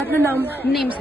अपना नाम नेम से।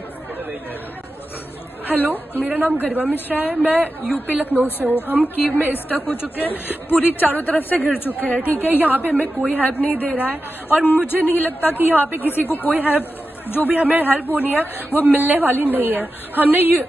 हेलो मेरा नाम गरिमा मिश्रा है। मैं यूपी लखनऊ से हूँ। हम कीव में स्टक हो चुके हैं। पूरी चारों तरफ़ से घिर चुके हैं ठीक है? यहाँ पे हमें कोई हेल्प नहीं दे रहा है। और मुझे नहीं लगता कि यहाँ पे किसी को कोई हेल्प जो भी हमें हेल्प होनी है वो मिलने वाली नहीं है। हमने ये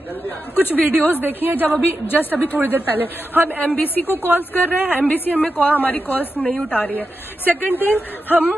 कुछ वीडियोस देखी हैं जब अभी जस्ट अभी थोड़ी देर पहले। हम एमबीसी को कॉल्स कर रहे हैं। एमबीसी हमें कॉल हमारी कॉल्स नहीं उठा रही है। सेकंड थिंग हम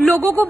लोगों को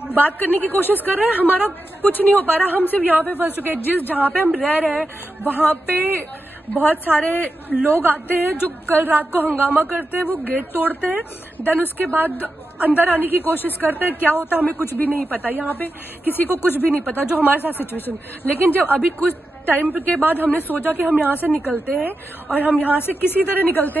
बात करने की कोशिश कर रहे हैं। हमारा कुछ नहीं हो पा रहा। हम सिर्फ़ यहाँ पे फंस चुके हैं। जिस जहाँ पे हम रह रहे हैं, वहाँ पे बहुत सारे लोग आते हैं जो कल रात को हंगामा करते हैं, वो गेट तोड़ते हैं। देन उसके बाद अंदर आने की कोशिश करते हैं। क्या होता है, हमें कुछ भी नहीं पता। यहाँ पे किसी को कुछ भी नहीं पता, जो हमारे साथ सिचुएशन लेकिन जब अभी कुछ टाइम के बाद हमने सोचा कि हम यहाँ से निकलते हैं और हम यहाँ से किसी तरह निकलते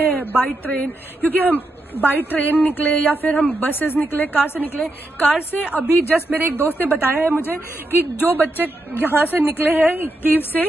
हैं बाई ट्रेन क्योंकि हम बाई ट्रेन निकले या फिर हम बसेस निकले कार से निकले। कार से अभी जस्ट मेरे एक दोस्त ने बताया है मुझे कि जो बच्चे यहाँ से निकले हैं कीव से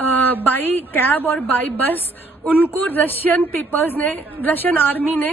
बाई कैब और बाई बस उनको रशियन पीपल्स ने रशियन आर्मी ने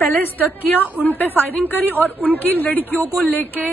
पहले स्टक किया, उन पे फायरिंग करी और उनकी लड़कियों को लेके,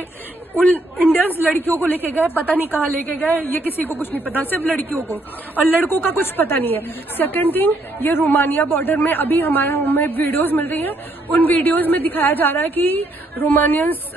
उन इंडियंस लड़कियों को लेके गए, पता नहीं कहाँ लेके गए, ये किसी को कुछ नहीं पता, सिर्फ़ लड़कियों को। और लड़कों का कुछ पता नहीं है। सेकंड थिंग ये रोमानिया बॉर्डर में अभी हमारे हमें वीडियोस मिल रही है। उन वीडियोस में दिखाया जा रहा है कि रोमानियंस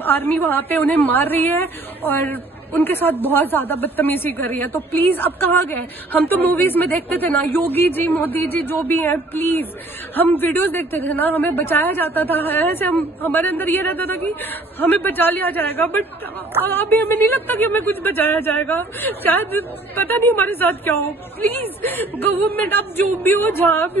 आर्मी वहाँ पे उन्हें मार रही है और उनके साथ बहुत ज़्यादा बदतमीजी कर रही है। तो प्लीज़ अब कहाँ गए? हम तो मूवीज़ में देखते थे ना। योगी जी, मोदी जी, जो भी हैं प्लीज़ हम वीडियोस देखते थे ना। हमें बचाया जाता था। ऐसे हम, हमारे अंदर ये रहता था कि हमें बचा लिया जाएगा बट अभी हमें नहीं लगता कि हमें कुछ बचाया जाएगा। शायद पता नहीं हमारे साथ क्या हो। प्लीज़ गवर्नमेंट आप जो भी हो, जहाँ भी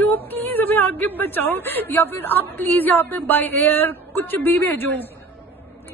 हो प्लीज़ हमें आगे बचाओ। या फिर आप प्लीज़ यहाँ पे बाय एयर कुछ भी भेजो।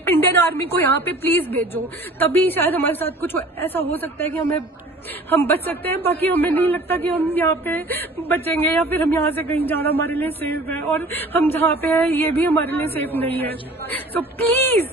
इंडियन आर्मी को यहाँ पे प्लीज़ भेजो। तभी शायद हमारे साथ कुछ ऐसा हो सकता है कि हमें हम बच सकते हैं बाकी हमें नहीं लगता कि हम यहाँ पे बचेंगे या फिर हम यहाँ से कहीं जाना हमारे लिए सेफ़ है और हम जहाँ पे हैं ये भी हमारे लिए सेफ़ नहीं है। सो so, प्लीज़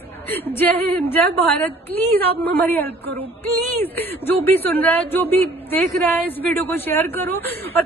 जय हिंद जय भारत प्लीज़ आप हमारी हेल्प करो। प्लीज़ जो भी सुन रहा है जो भी देख रहा है इस वीडियो को शेयर करो और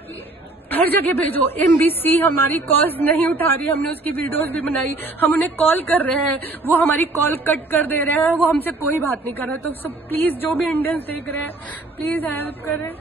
हर जगह भेजो। एमबीसी हमारी कॉल नहीं उठा रही, हमने उसकी वीडियोस भी बनाई, हम उन्हें कॉल कर रहे हैं, वो हमारी कॉल कट कर दे रहे हैं, वो हमसे कोई बात नहीं कर रहे तो सब प्लीज़ जो भी इंडियंस देख रहे हैं प्लीज़ हेल्प करें।